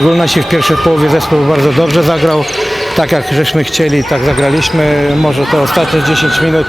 W ogólności w pierwszej połowie zespół bardzo dobrze zagrał. Tak jak żeśmy chcieli, tak zagraliśmy. Może te ostatnie 10 minut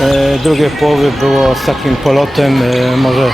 e, drugiej połowy było z takim polotem. E, może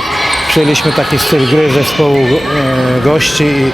przyjęliśmy taki styl gry zespołu e, gości i,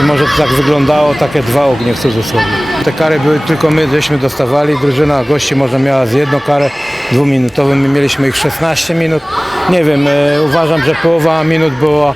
i może tak wyglądało, takie dwa ognie w cudzysłowie. Te kary były tylko my, żeśmy dostawali. Drużyna gości może miała z jedną karę dwuminutową. My mieliśmy ich 16 minut. Nie wiem, uważam, że połowa minut była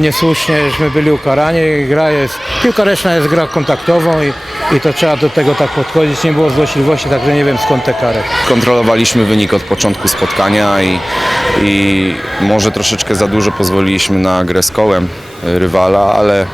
niesłusznie, żeśmy byli ukarani. Gra jest, piłka ręczna jest gra kontaktową i, i to trzeba do tego tak podchodzić. Nie było złośliwości, także nie wiem skąd te kary. Kontrolowaliśmy wynik od początku spotkania i, i może troszeczkę za dużo pozwoliliśmy na grę z kołem y, rywala, ale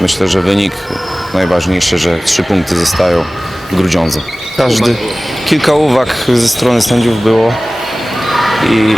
myślę, że wynik najważniejszy, że trzy punkty zostają w Grudziądzu. Każdy, kilka uwag ze strony sędziów było, i,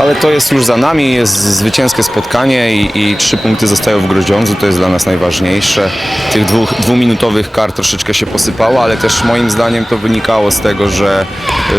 ale to jest już za nami, jest zwycięskie spotkanie i, i trzy punkty zostają w Grudziądzu, to jest dla nas najważniejsze. Tych dwóch, dwuminutowych kart troszeczkę się posypało, ale też moim zdaniem to wynikało z tego, że,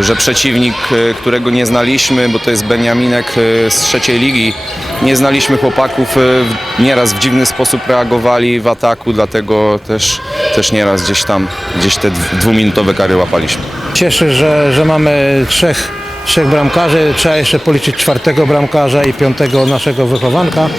że przeciwnik, y, którego nie znaliśmy, bo to jest Beniaminek y, z trzeciej ligi, nie znaliśmy chłopaków, y, nieraz w dziwny sposób reagowali w ataku, dlatego też, też nieraz gdzieś tam, gdzieś te dw- dwuminutowe kary łapaliśmy. Cieszy, że, że mamy trzech, trzech bramkarzy. Trzeba jeszcze policzyć czwartego bramkarza i piątego naszego wychowanka.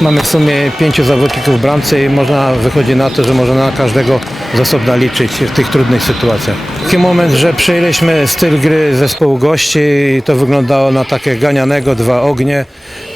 Mamy w sumie pięciu zawodników w bramce i można wychodzi na to, że można na każdego z osobna liczyć w tych trudnych sytuacjach. Taki moment, że przyjęliśmy styl gry zespołu gości i to wyglądało na takie ganianego, dwa ognie.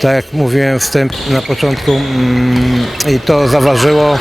Tak jak mówiłem wstęp na początku mm, i to zaważyło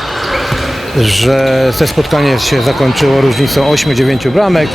że te spotkanie się zakończyło różnicą 8-9 bramek,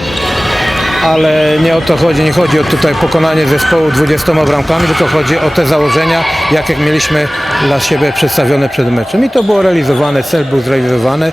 ale nie o to chodzi, nie chodzi o tutaj pokonanie zespołu 20 bramkami, tylko chodzi o te założenia, jakie mieliśmy dla siebie przedstawione przed meczem. I to było realizowane, cel był zrealizowany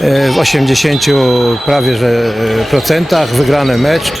e, w 80 prawie że e, procentach, wygrany mecz.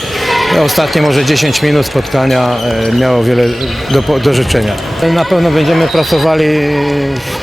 Ostatnie może 10 minut spotkania e, miało wiele do, do życzenia. Na pewno będziemy pracowali,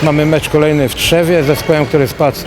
mamy mecz kolejny w Trzewie z zespołem, który spadł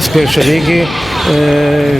z pierwszej ligi. E,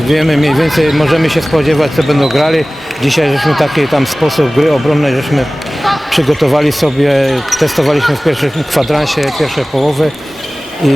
Wiemy mniej więcej, możemy się spodziewać, co będą grali. Dzisiaj żeśmy taki tam sposób gry obronnej, żeśmy przygotowali sobie, testowaliśmy w pierwszym kwadransie pierwszej połowy i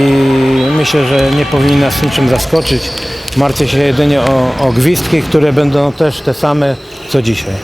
myślę, że nie powinni nas niczym zaskoczyć. Martwię się jedynie o, o gwizdki, które będą też te same co dzisiaj.